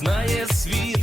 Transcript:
знає світ.